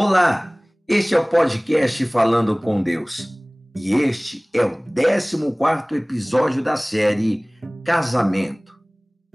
Olá, este é o podcast Falando com Deus e este é o 14 episódio da série Casamento.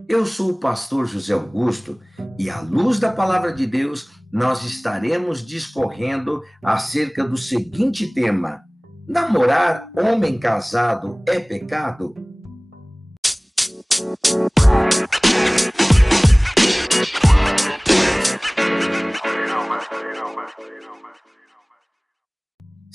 Eu sou o pastor José Augusto e, à luz da palavra de Deus, nós estaremos discorrendo acerca do seguinte tema: Namorar homem casado é pecado?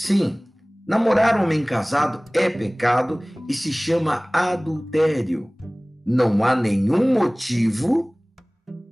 Sim, namorar um homem casado é pecado e se chama adultério. Não há nenhum motivo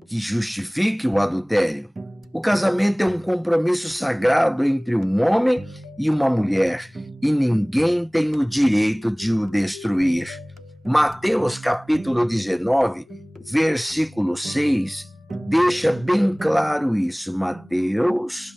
que justifique o adultério. O casamento é um compromisso sagrado entre um homem e uma mulher e ninguém tem o direito de o destruir. Mateus capítulo 19, versículo 6, deixa bem claro isso. Mateus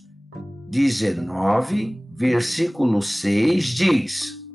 19, versículo 6 diz: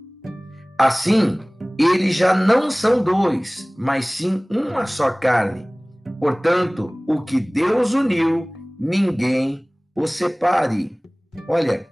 Assim, eles já não são dois, mas sim uma só carne. Portanto, o que Deus uniu, ninguém o separe. Olha,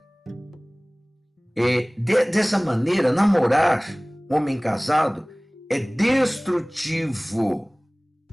é, de, dessa maneira, namorar homem casado é destrutivo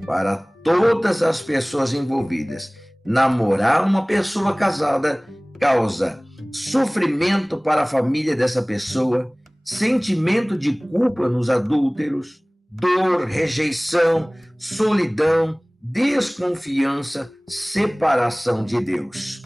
para todas as pessoas envolvidas. Namorar uma pessoa casada causa sofrimento para a família dessa pessoa, sentimento de culpa nos adúlteros, dor, rejeição, solidão, desconfiança, separação de Deus.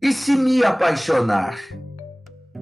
E se me apaixonar?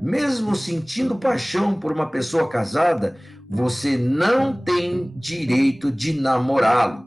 Mesmo sentindo paixão por uma pessoa casada, você não tem direito de namorá-lo.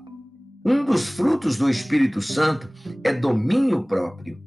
Um dos frutos do Espírito Santo é domínio próprio.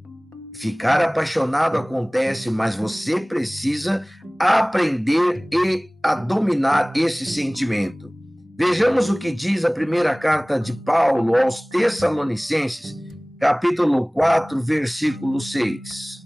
Ficar apaixonado acontece, mas você precisa aprender e a dominar esse sentimento. Vejamos o que diz a primeira carta de Paulo aos Tessalonicenses, capítulo 4, versículo 6.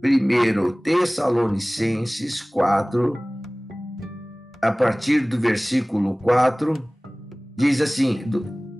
Primeiro Tessalonicenses 4, a partir do versículo 4, diz assim: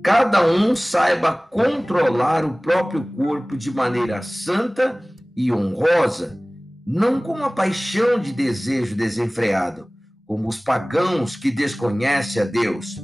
cada um saiba controlar o próprio corpo de maneira santa e honrosa, não com a paixão de desejo desenfreado, como os pagãos que desconhecem a Deus.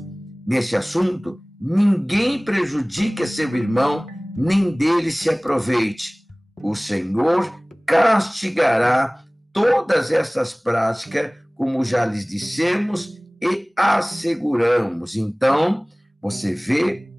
Nesse assunto, ninguém prejudique a seu irmão, nem dele se aproveite. O Senhor castigará todas essas práticas como já lhes dissemos e asseguramos. Então, você vê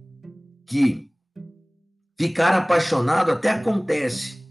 que ficar apaixonado até acontece,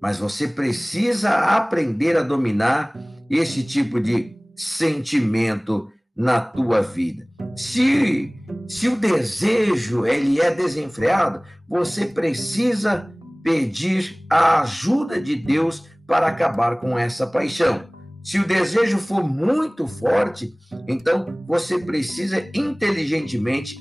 mas você precisa aprender a dominar esse tipo de sentimento na tua vida. Se se o desejo ele é desenfreado, você precisa pedir a ajuda de Deus para acabar com essa paixão. Se o desejo for muito forte, então você precisa inteligentemente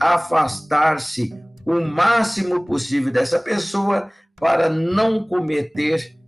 afastar-se o máximo possível dessa pessoa para não cometer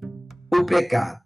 o pecado.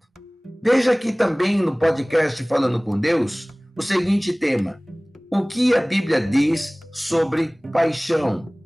Veja aqui também no podcast Falando com Deus o seguinte tema: o que a Bíblia diz sobre paixão?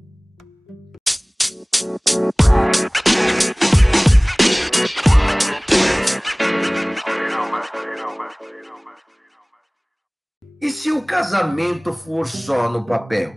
Casamento for só no papel?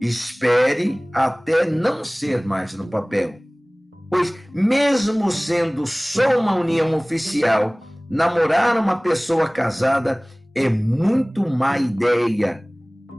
Espere até não ser mais no papel. Pois, mesmo sendo só uma união oficial, namorar uma pessoa casada é muito má ideia.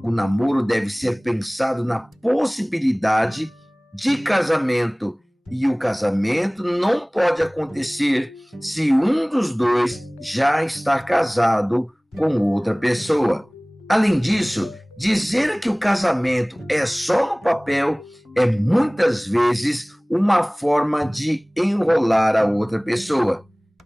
O namoro deve ser pensado na possibilidade de casamento e o casamento não pode acontecer se um dos dois já está casado com outra pessoa. Além disso, dizer que o casamento é só no papel é muitas vezes uma forma de enrolar a outra pessoa.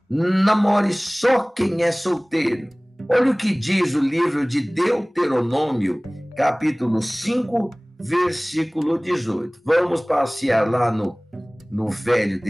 Namore só quem é solteiro. Olha o que diz o livro de Deuteronômio, capítulo 5, versículo 18. Vamos passear lá no, no Velho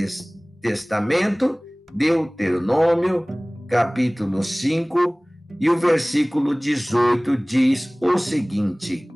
Testamento, Deuteronômio, capítulo 5, E o versículo 18 diz o seguinte: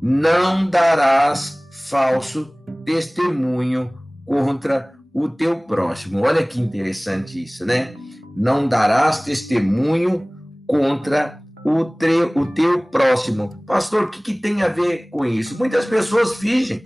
Não darás falso testemunho contra o teu próximo. Olha que interessante isso, né? Não darás testemunho contra o, tre, o teu próximo. Pastor, o que, que tem a ver com isso? Muitas pessoas fingem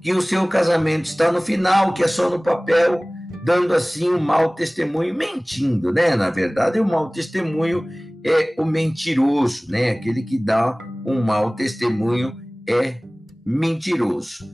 que o seu casamento está no final, que é só no papel, dando assim um mau testemunho, mentindo, né? Na verdade, o mau testemunho é o mentiroso, né? Aquele que dá um mau testemunho é mentiroso.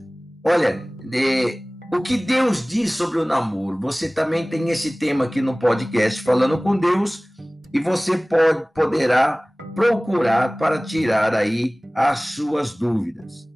Olha, é, o que Deus diz sobre o namoro? Você também tem esse tema aqui no podcast Falando com Deus e você pode, poderá procurar para tirar aí as suas dúvidas.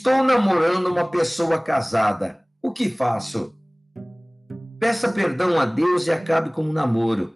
Estou namorando uma pessoa casada. O que faço? Peça perdão a Deus e acabe com o namoro.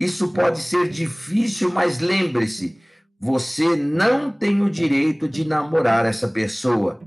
Isso pode ser difícil, mas lembre-se, você não tem o direito de namorar essa pessoa.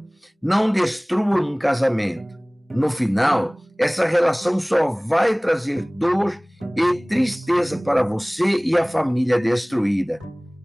Não destrua um casamento. No final, essa relação só vai trazer dor e tristeza para você e a família destruída.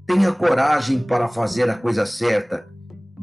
Tenha coragem para fazer a coisa certa.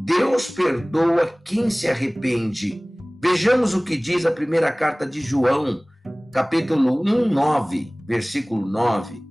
Deus perdoa quem se arrepende. Vejamos o que diz a primeira carta de João, capítulo 1, 9, versículo 9.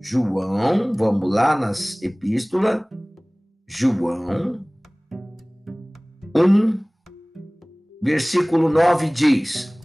João, vamos lá nas epístolas, João 1, versículo 9 diz: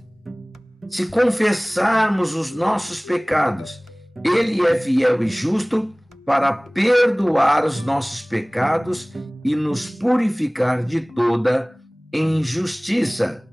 Se confessarmos os nossos pecados, Ele é fiel e justo para perdoar os nossos pecados e nos purificar de toda injustiça.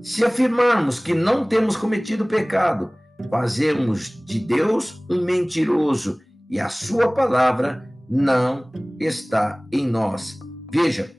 Se afirmarmos que não temos cometido pecado, fazemos de Deus um mentiroso e a sua palavra não está em nós. Veja,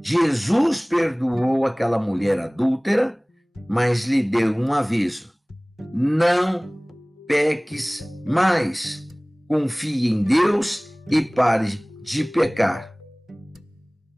Jesus perdoou aquela mulher adúltera, mas lhe deu um aviso: não peques mais. Confie em Deus e pare de pecar.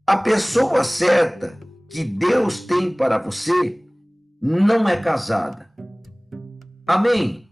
A pessoa certa que Deus tem para você não é casada. Amém.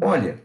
Olha,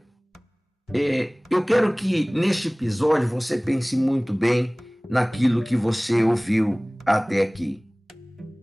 é, eu quero que neste episódio você pense muito bem naquilo que você ouviu até aqui.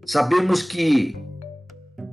Sabemos que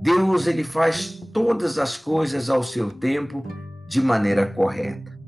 Deus ele faz todas as coisas ao seu tempo de maneira correta.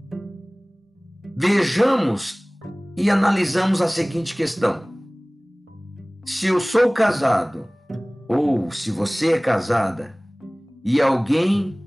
Vejamos e analisamos a seguinte questão: se eu sou casado ou se você é casada e alguém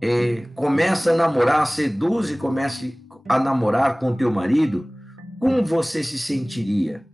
é, começa a namorar, seduz e começa a namorar com teu marido, como você se sentiria?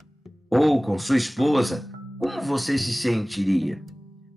Ou com sua esposa, como você se sentiria?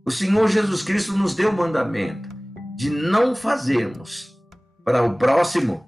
O Senhor Jesus Cristo nos deu o mandamento de não fazermos para o próximo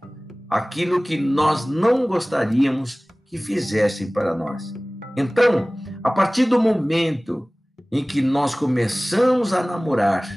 aquilo que nós não gostaríamos que fizessem para nós. Então, a partir do momento em que nós começamos a namorar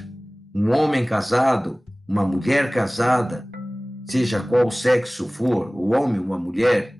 um homem casado, uma mulher casada, seja qual sexo for, o homem ou a mulher,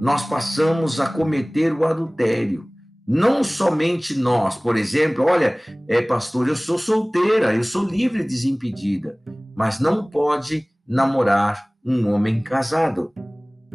nós passamos a cometer o adultério. Não somente nós, por exemplo, olha, é, pastor, eu sou solteira, eu sou livre e desimpedida, mas não pode namorar um homem casado.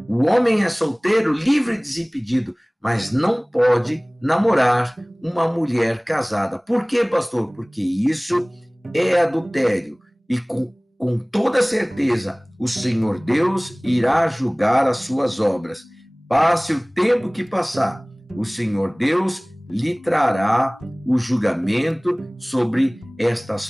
O homem é solteiro, livre e desimpedido, mas não pode namorar uma mulher casada. Por quê, pastor? Porque isso é adultério e com, com toda certeza o Senhor Deus irá julgar as suas obras. Passe o tempo que passar, o Senhor Deus lhe trará o julgamento sobre estas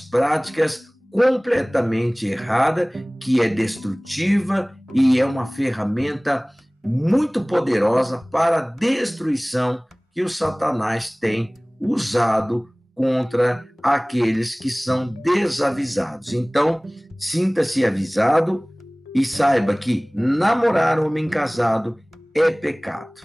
práticas completamente errada, que é destrutiva e é uma ferramenta muito poderosa para a destruição que o Satanás tem usado contra aqueles que são desavisados. Então, sinta-se avisado e saiba que namorar homem casado é pecado.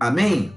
Amém?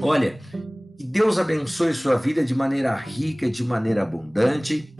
Olha, que Deus abençoe sua vida de maneira rica, de maneira abundante.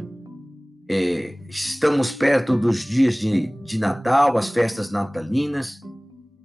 É, estamos perto dos dias de, de Natal, as festas natalinas.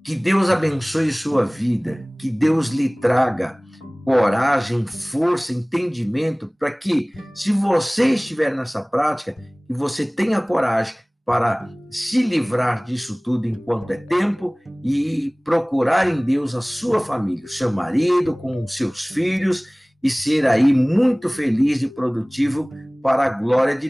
Que Deus abençoe sua vida, que Deus lhe traga coragem, força, entendimento, para que, se você estiver nessa prática, que você tenha coragem para se livrar disso tudo enquanto é tempo e procurar em Deus a sua família, o seu marido, com os seus filhos e ser aí muito feliz e produtivo para a glória de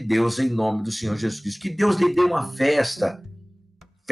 Deus em nome do Senhor Jesus Cristo. Que Deus lhe dê uma festa,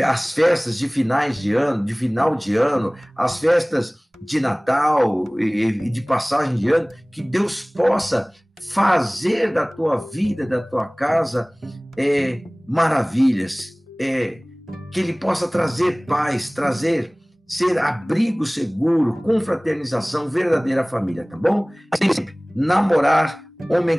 as festas de finais de ano, de final de ano, as festas de Natal e de passagem de ano, que Deus possa fazer da tua vida, da tua casa, é, maravilhas, é, que Ele possa trazer paz, trazer, ser abrigo seguro, confraternização, verdadeira família, tá bom? Sempre, namorar, homem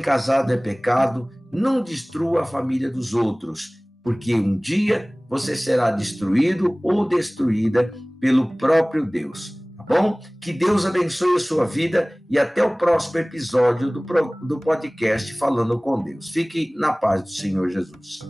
casado é pecado, não destrua a família dos outros, porque um dia você será destruído ou destruída pelo próprio Deus bom? Que Deus abençoe a sua vida e até o próximo episódio do, do podcast Falando com Deus. Fique na paz do Senhor Jesus.